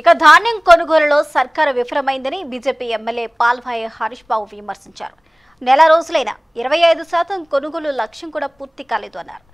ఇక ధాన్యం కొనుగోలులో సర్కారు విఫలమైందని బీజేపీ ఎమ్మెల్యే పాల్వాయి హరీష్ బాబు విమర్శించారు. నెల రోజులైన ఇరవై ఐదు శాతం కొనుగోలు లక్ష్యం కూడా పూర్తి కాలేదు అన్నారు.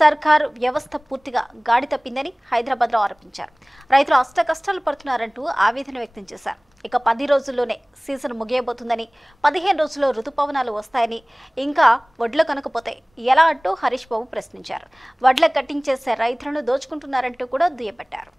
సర్కారు వ్యవస్థ పూర్తిగా గాడి తప్పిందని హైదరాబాద్లో ఆరోపించారు. రైతులు అష్ట కష్టాలు పడుతున్నారంటూ ఆవేదన వ్యక్తం చేశారు. ఇక పది రోజుల్లోనే సీజన్ ముగియబోతుందని పదిహేను రోజుల్లో రుతుపవనాలు వస్తాయని ఇంకా వడ్లు కనుకపోతే ఎలా అంటూ హరీష్ బాబు ప్రశ్నించారు. వడ్ల కట్టింగ్ చేసే రైతులను దోచుకుంటున్నారంటూ కూడా దుయ్యబట్టారు.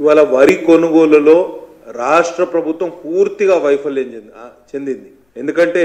ఇవాళ వరి కొనుగోలులో రాష్ట్ర ప్రభుత్వం పూర్తిగా వైఫల్యం చెంది చెందింది. ఎందుకంటే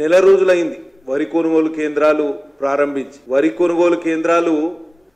నెల రోజులైంది వరి కొనుగోలు కేంద్రాలు ప్రారంభించి. వరి కొనుగోలు కేంద్రాలు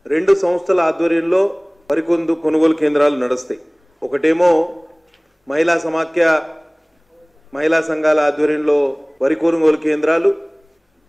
రెండు సంస్థల ఆధ్వర్యంలో వరి కొందు కొనుగోలు కేంద్రాలు నడుస్తాయి. ఒకటేమో మహిళా సమాఖ్య మహిళా సంఘాల ఆధ్వర్యంలో వరి కొనుగోలు కేంద్రాలు.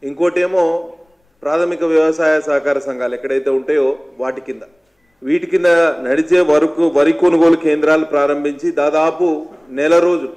ఇంకోటేమో ప్రాథమిక వ్యవసాయ సహకార సంఘాలు ఎక్కడైతే ఉంటాయో వాటి కింద. వీటి కింద నడిచే వరకు వరి కొనుగోలు కేంద్రాలు ప్రారంభించి దాదాపు నెల రోజులు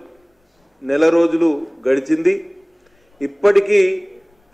నెల రోజులు గడిచింది. ఇప్పటికీ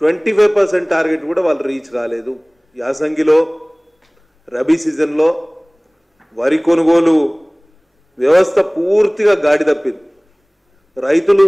ట్వంటీ ఫైవ్ పర్సెంట్ టార్గెట్ కూడా వాళ్ళు రీచ్ కాలేదు. యాసంగిలో రబీ సీజన్లో వరి కొనుగోలు వ్యవస్థ పూర్తిగా గాడి తప్పింది. రైతులు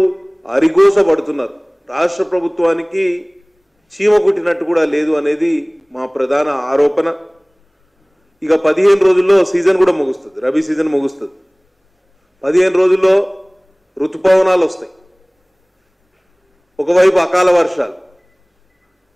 అరిగోసపడుతున్నారు రాష్ట్ర ప్రభుత్వానికి చీమ కుట్టినట్టు కూడా లేదు అనేది మా ప్రధాన ఆరోపణ. ఇక పదిహేను రోజుల్లో సీజన్ కూడా ముగుస్తుంది రబీ సీజన్ ముగుస్తుంది. పదిహేను రోజుల్లో ఋతుపవనాలు వస్తాయి. ఒకవైపు అకాల వర్షాలు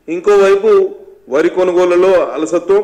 ఇంకోవైపు వరి కొనుగోలులో అలసత్వం.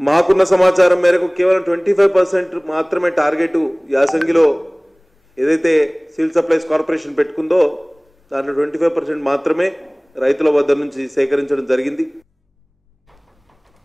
మాకున్న సమాచారం మేరకు కేవలం ట్వంటీ ఫైవ్ పర్సెంట్ మాత్రమే టార్గెట్ యాసంగిలో ఏదైతే సివిల్ సప్లైస్ కార్పొరేషన్ పెట్టుకుందో దాంట్లో ట్వంటీ ఫైవ్ పర్సెంట్ మాత్రమే రైతుల వద్ద నుంచి సేకరించడం జరిగింది.